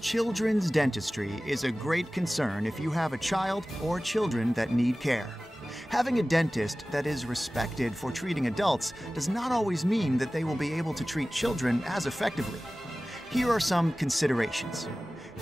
Children's dentistry is a great concern if you have a child or children that need care. Having a dentist that is respected for treating adults does not always mean that they will be able to treat children as effectively. Here are some considerations.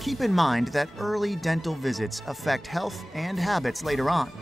Keep in mind that early dental visits affect health and habits later on.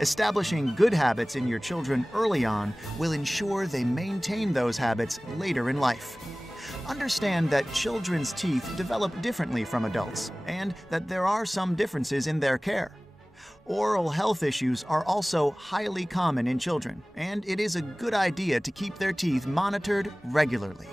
Establishing good habits in your children early on will ensure they maintain those habits later in life. Understand that children's teeth develop differently from adults and that there are some differences in their care. Oral health issues are also highly common in children, and it is a good idea to keep their teeth monitored regularly.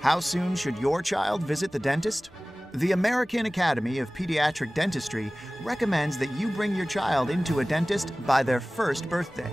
How soon should your child visit the dentist? The American Academy of Pediatric Dentistry recommends that you bring your child into a dentist by their first birthday.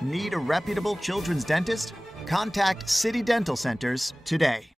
Need a reputable children's dentist? Contact City Dental Centers today.